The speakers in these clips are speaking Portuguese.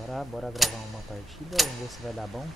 Bora, bora gravar uma partida, vamos ver se vai dar bom.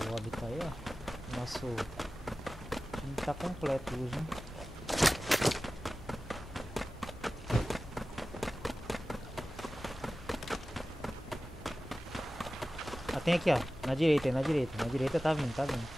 O tá aí, ó. Nosso time tá completo hoje, hein? Ah, tem aqui, ó. Na direita, na direita. Na direita tá vindo, tá vindo.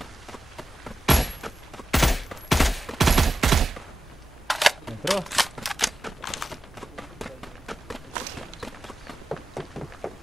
Entrou?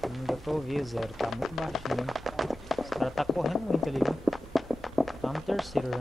Não dá pra ouvir, zero. Tá muito baixinho. Os caras tá correndo muito ali, viu? Tá no terceiro já.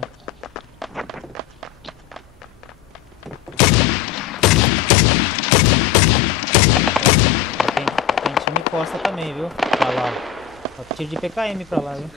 Tem, tem time costa também, viu? Pra lá. ó. Ó, Tiro de PKM pra lá, viu?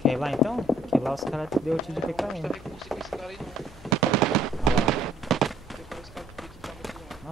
Quer ir lá então? Que lá os caras deu tiro de PKM.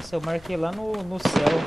Nossa, eu marquei lá no, no céu.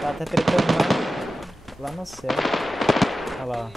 Tá até tretando lá, lá no céu. Olha lá.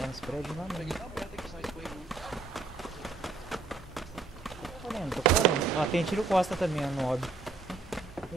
É, nos prédios lá mesmo. Tô tô. Ah, tem tiro costa também, ó, no óbvio.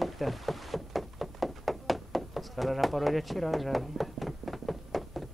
Eita. Os caras já parou de atirar já, viu?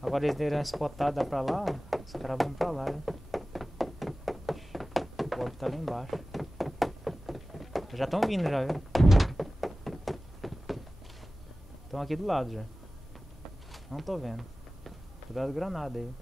Agora eles deram uma spotada pra lá. Os caras vão pra lá, viu? O óbvio tá lá embaixo. Já estão vindo já, viu? Estão aqui do lado já. Não tô vendo. Cuidado granada aí.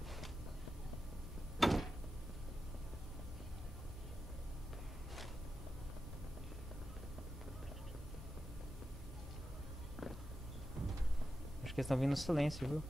Acho que eles estão vindo no silêncio, viu?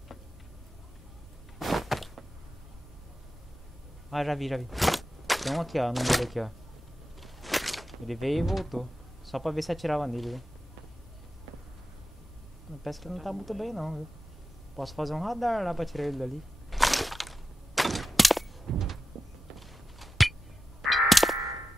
Ah, já vi, já vi. Tem um aqui, ó, no meio aqui, ó. Ele veio e voltou. Só pra ver se atirava nele? Não, Parece que ele não tá muito bem não, viu? Posso fazer um radar lá pra tirar ele dali.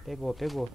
Pegou, pegou.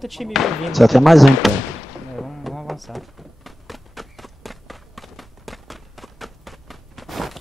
Outro time vindo. Só tem mais um, pé. É, vamos, vamos avançar.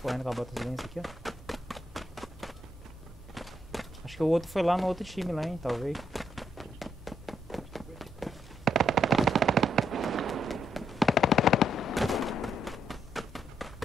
Correndo com a bota linhas aqui, ó. Acho que o outro foi lá no outro time lá, hein, talvez.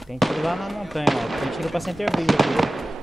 Tem tiro lá na montanha, ó. Tem tiro pra center bridge aqui,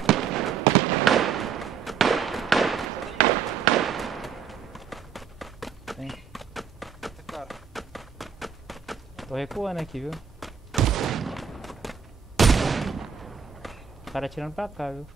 Tô recuando aqui, viu? O cara atirando pra cá, viu?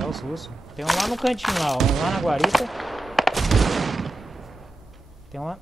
É os russos. Tem um lá no cantinho lá, um lá na guarita. Tem um lá.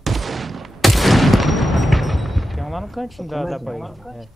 Tem um lá no cantinho da, da parede. É.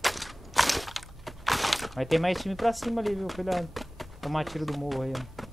Mas tem mais time pra cima ali, viu? Cuidado. Tomar tiro do morro aí, ó.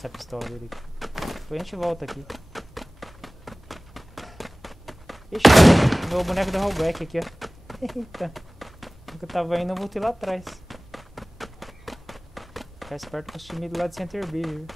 Essa pistola dele aqui. Depois a gente volta aqui. Ixi, meu boneco deu rollback aqui, ó. Eita. Nunca tava indo, eu voltei lá atrás. Ficar esperto com os times do lado de Center B, viu?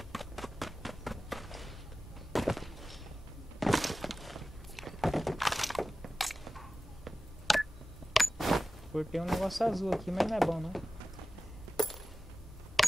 Cortei um negócio azul aqui, mas não é bom não.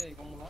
E aí, vamos lá?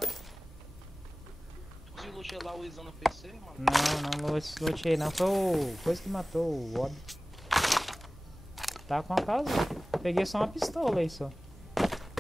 Tu conseguiu lutear lá o no PC, mano? Não, não loteei não. Foi o coisa que matou o Wob. Tá com a casa. Peguei só uma pistola aí só.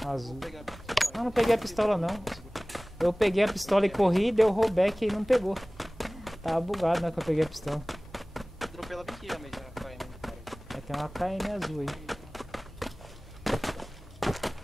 Azul. Não, não peguei a pistola não. Eu peguei a pistola e corri, deu rollback e não pegou. Tava bugado na hora que eu peguei a pistola. Dropei ela aqui, a média KM, cara. Aí tem uma KM azul aí.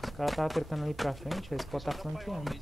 Os caras tava tretando ali pra frente, eles podem estar flanqueando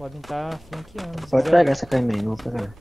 podem estar tá flanqueando. Pode pegar né? essa aí, não vou pegar.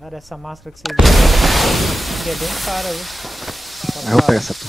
Cara, essa máscara que vocês viram é bem cara aí. Tá eu pego essa pô.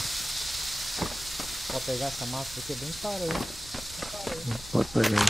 Pode pegar essa máscara aqui, é bem cara aí. Pode pegar.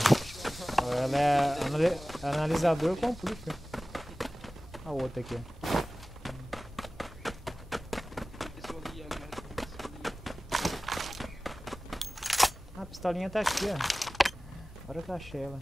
Ela é analisador complica. A outra aqui. Pistolinha tá aqui, ó. Agora que eu achei ela.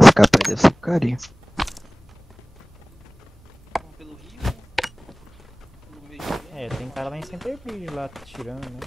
Esse capa deve ser carinho. Vamos pelo rio. Pelo meio. É, tem cara lá em Center Bridge lá tirando, né?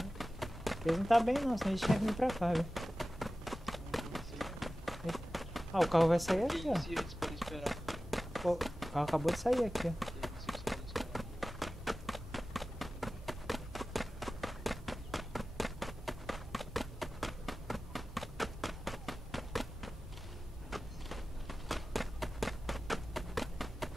Eles não tá bem não, senão eles tinham que vir pra cá, viu? Ah, o carro vai sair aqui, ó. O carro acabou de sair aqui, ó. Se eles podem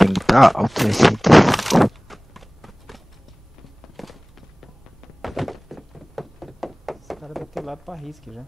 esperar. Tem que tá alto esse 65. Esse cara deve ter lado pra risque já.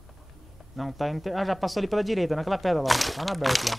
Não, tá indo. Ah, já passou ali pela direita, naquela pedra lá. Lá na aberta lá.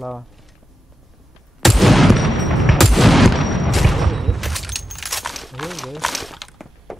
Lá, ó.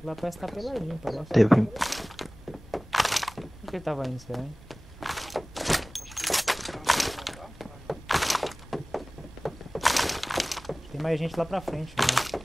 Lá parece que tá peladinho, parece. Teve. Onde que ele tava indo, será, hein? Acho que eles vão tá? Tem mais gente lá pra frente, né?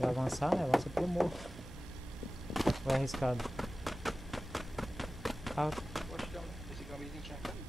Vai avançar, né? Avança pelo morro. Vai arriscado. Ah, é esse gamizinho tinha caído.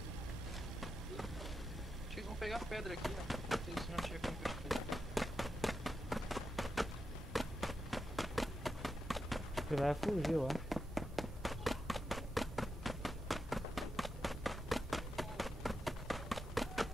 Acho que eles vão pegar pedra aqui, ó. Se não tiver como pegar. ele vai fugir, eu acho.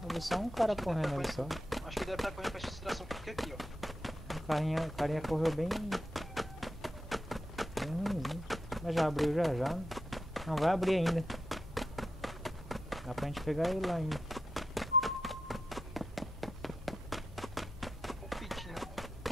Eu vi só um cara correndo ali só. Acho que deve estar correndo pra essa extração que fica aqui, ó. O carinha, o carinha correu bem. Bem ruimzinho. Mas já abriu já já. né? Não vai abrir ainda. Dá pra gente pegar ele lá ainda. Né?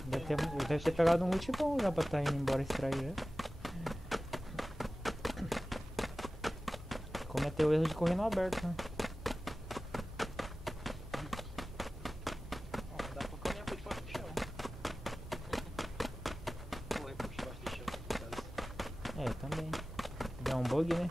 Deve ter, deve ter pegado um ult bom já pra tá indo embora extrair já. Cometeu o erro de correr no aberto, né? Ó, dá pra caminhar por debaixo do chão. Correr por debaixo do chão. no caso. É, também. Deu um bug, né?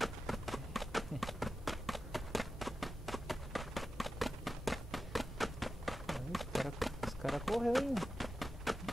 Aí Os cara, os cara correu ainda.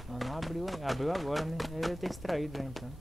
Não, não abriu. Abriu agora, né? Ele deve ter extraído já então.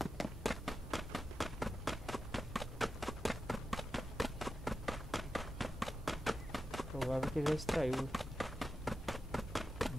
Provável que já extraiu.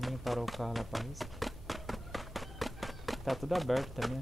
Ninguém parou o carro lá pra risco. Tá tudo aberto também.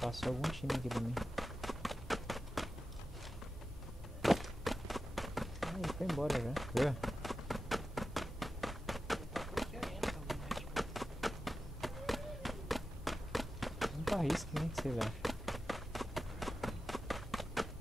Passou algum time aqui também. Ele foi embora já. Viu? Ele tá querendo, né? Tipo, Não tá risco, né? O que vocês acham?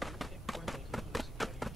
muito tempo correndo aqui, né, esse carinha.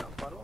Não, parou?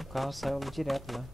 O carro saiu direto lá.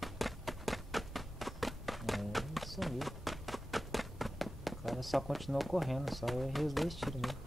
É, sumiu. O cara só continuou correndo, só eu errei os dois tiros mesmo.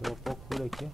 Deu pouco aqui.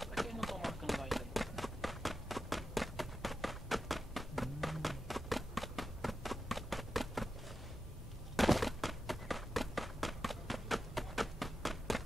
Será que eles não estão marcando lá ainda? não?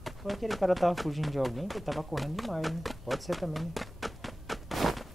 Ou aquele cara tava fugindo de alguém que ele tava correndo demais, né? Pode ser também, né?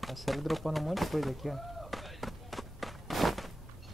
Tá sério dropando um monte de coisa aqui, ó.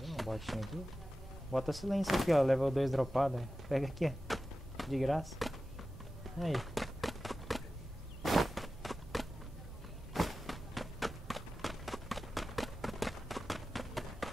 Um botinho aqui. Bota silêncio aqui, ó. Level 2 dropado. Pega aqui, ó. De graça. Aí.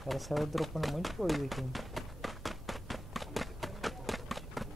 O cara saiu dropando um monte de coisa aqui.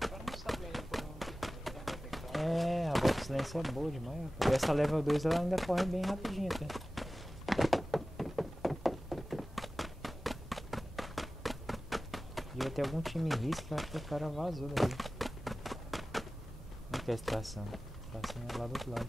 O cara não sabe ainda por onde tá pra pegar. É, a bota silêncio é boa demais. E essa level 2 ela ainda corre bem rapidinho até. Devia ter algum time em risco, eu acho que o cara vazou daí. Onde que é a extração? A extração é lá do outro lado.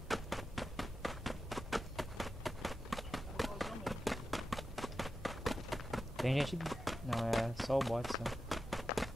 Tem gente. Não, é só o bot só.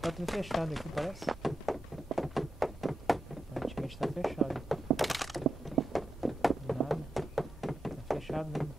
Tá tudo fechado aqui, parece. Aparentemente tá fechado. Nada. Tá fechado mesmo.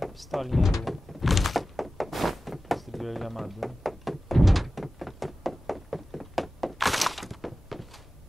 É a pistolinha do distribuidor de armadura.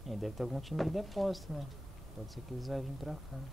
É, deve ter algum time de depósito, né? Pode ser que eles vão vir pra cá, né?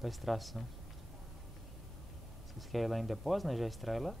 Pra extração. Vocês querem ir lá em depósito, né? Já extrai lá?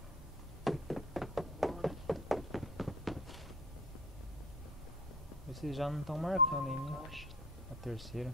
Vocês já não estão marcando aí, né? Oxe, A terceira.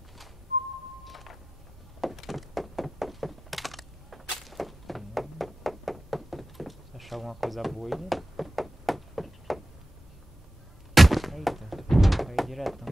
Hum. Se achar alguma coisa boa aí. né? Eita, caiu diretão.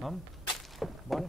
Vamos? Bora?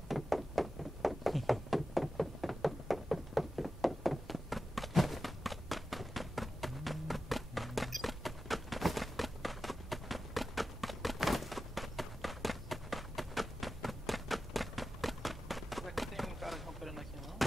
será que tem um cara camperando aqui não?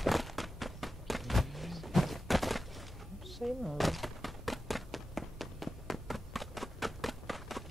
Não sei não. viu?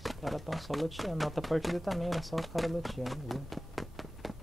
Os caras tão só loteando. Na outra partida também era só o cara loteando, viu?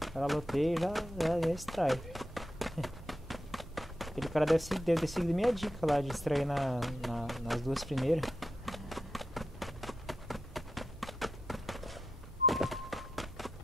O cara loteia e já, já, já extrai. Aquele cara deve, se- deve ter seguido minha dica lá de extrair na, na- nas duas primeiras.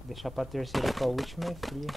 Deixar pra terceira e pra última é fria.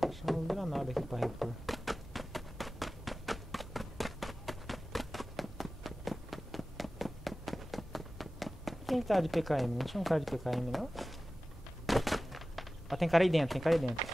Deixa umas granadas aqui pra repor. Quem tá de PKM? Não tinha um cara de PKM não? Ó, tem cara aí dentro, tem cara aí dentro.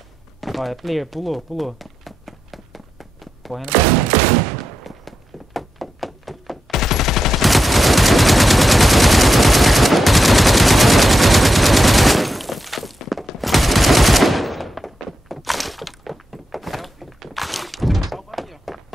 Ó, é player, pulou, pulou. Correndo ó.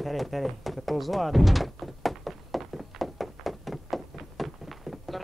Pera aí, pera aí, eu tô zoado aqui.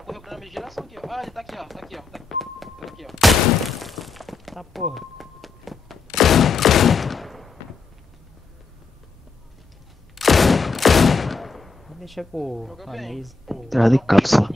O cara direção aqui, ó. Ah, ele tá aqui, ó. Tá aqui, ó. Tá tá aqui, ó. Tá porra. Vou deixar com Joga a. Maze. Entrada de cápsula.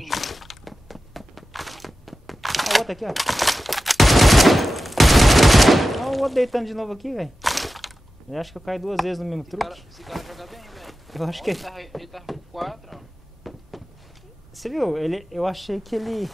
Ó, o outro aqui, ó. Ó, o outro deitando de novo aqui, velho. Eu acho que eu caí duas vezes no mesmo Esse cara, truque. esse cara joga bem, velho. Eu acho Ó, que Ele tá, ele tá com 4, ó. Você viu? Ele, eu achei que ele.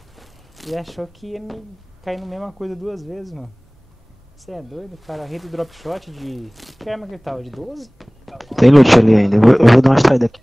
ele achou que ia me cair na mesma coisa duas vezes, mano. Você é doido? Cara, rei do drop shot de. Que arma que ele tava? De 12? Tem loot ali ainda. Eu vou, eu vou dar uma extraída aqui.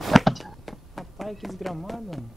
Rapaz, que desgramado, mano.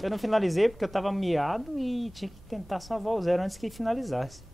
Eu não finalizei porque eu tava miado e tinha que tentar salvar o zero antes que ele finalizasse.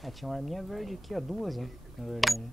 ah, tinha uma arminha verde aqui, ó. Duas, ó. Na verdade.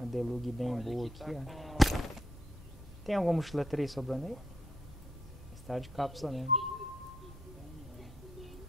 Uma delug bem Olha, boa aqui aqui, tá ó. Tem alguma mochila 3 sobrando aí? Está de cápsula mesmo.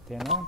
Tem não?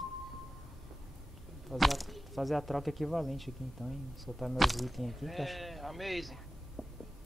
Fazer a, fazer a troca equivalente aqui então, hein? Soltar meus itens aqui. que acho É, Amazing.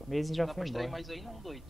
Mason já Não foi embora. mais aí não, doido.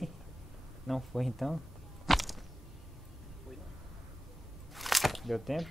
Não foi então? Foi não. Deu tempo?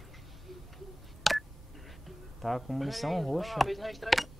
Tá com munição Aí, roxa. Traz.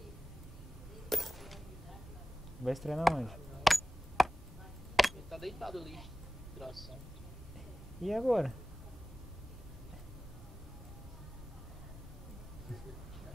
Vai estrear onde? Ele tá deitado ali. Tração. E agora?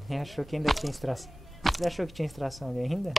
Ele achou que ainda tinha extração. Ele achou que tinha extração ali ainda?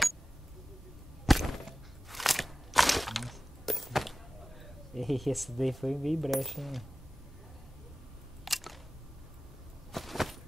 Ei, Esse daí foi meio brecha, hein?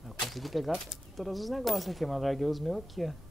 Eu consegui pegar todos os negócios aqui, mas larguei os meus aqui, ó.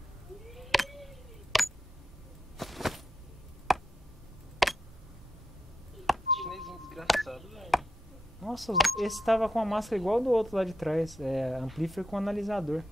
Nossa, os- esse tava com a máscara igual do outro lá de trás. É, amplifier com analisador.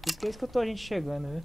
Por isso que é isso que eu tô a gente chegando, né?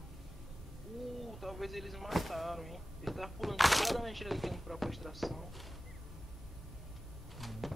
Uh, talvez eles mataram, hein? Ele tava pulando claramente ali querendo pra extração.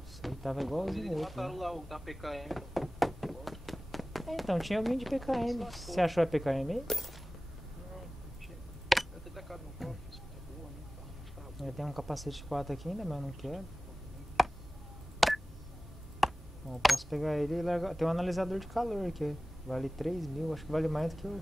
Isso aí tava igualzinho eles outro. mataram né? lá o da PKM. É, então, tinha alguém de PKM. Você achou a PKM aí? Não, tinha- eu ter tacado no copo, isso boa, Eu tenho um capacete 4 aqui ainda, mas eu não quero. Bom, eu posso pegar ele e largar. Tem um analisador de calor aqui. Vale 3 mil, acho que vale mais do que o.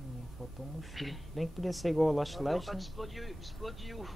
Hum, faltou um mochila. Bem que podia ser igual o Lost Mas Light, né? explodir o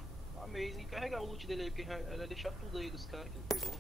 Amazing carregar o loot dele aí, porque ele vai deixar tudo aí dos caras que ele pegou.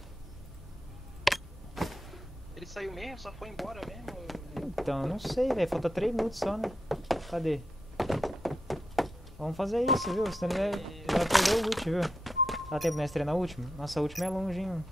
Ele saiu mesmo? Só foi embora mesmo? Então, eu não sei, velho. Falta 3 minutos só, né? Cadê? Vamos fazer isso, viu? Senão ele vai, ele vai perder o loot, viu? Dá tempo de nós treinar a última? Nossa, a última é longe, hein?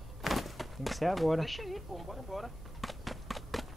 Tem que ser agora. Deixa aí, pô, bora, bora.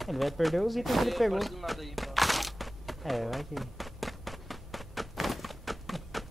Ele vai perder os itens que ele pegou. aí. É, vai que.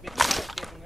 Bem que não faz tempo, né?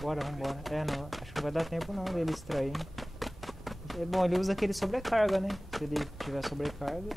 Bora, vambora. É, não. Acho que não vai dar tempo não dele extrair. É bom, ele usa aquele sobrecarga, né? Se ele tiver sobrecarga.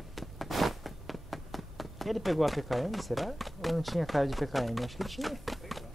Ele pegou a PKM, será? Ou não tinha cara de PKM? Acho que tinha. Pegar.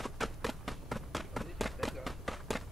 Pode pegar.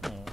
É.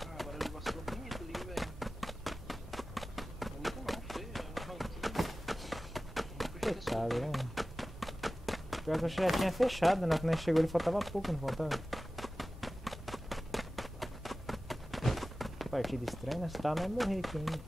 Ah, agora ele vacilou bonito ali, velho. Bonito não, feio. é um ranquinho. Não puxei desse Lugar. né? Pior que eu já tinha fechado, na hora que nós chegou ele faltava pouco, não faltava? Partida estranha, nós tá, vai morrer aqui ainda.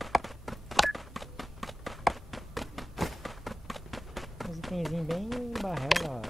Uns itenzinhos bem barrela.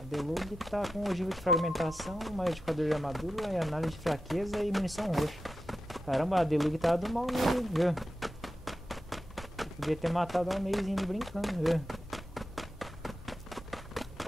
A Delug tá com ogiva de fragmentação, modificador de armadura, e análise de fraqueza e munição roxa. Caramba, a Delug tá do mal viu? Podia ter matado a Maze indo brincando, viu?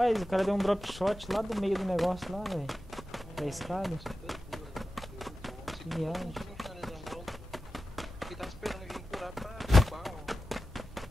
Rapaz, o cara deu um drop shot lá do meio do negócio lá, velho. Da escada. Que viagem.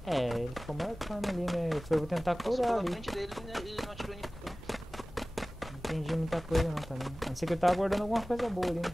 É, ele ficou marcando ali, né? Eu vou tentar curar ali. dele ele não atirou. Não entendi muita coisa não também. A não ser que ele tava guardando alguma coisa boa ali, né?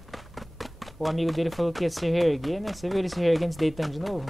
O amigo dele falou que ia se reerguer, né? Você viu ele se reerguendo e se deitando de novo?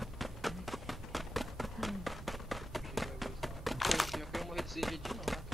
Pô, eu quero morrer desse jeito não, né?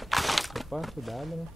Cuidado, né?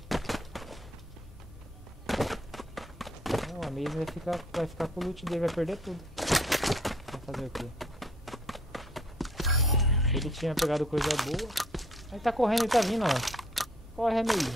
Não, a Maze vai ficar, vai ficar com o loot dele, vai perder tudo. Vai fazer o quê? Ele tinha pegado coisa boa. Ele tá correndo, ele tá vindo, ó. Corre, amigo.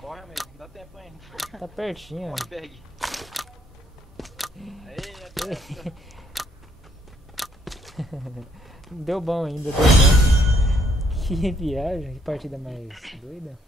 Corre, amigo, dá tempo ainda. Tá pertinho, ó. Aí, até. Deu bom ainda, deu bom. Que viagem, que partida mais doida.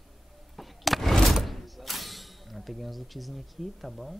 Ah, peguei uns lootzinhos aqui, tá bom.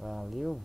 Valeu.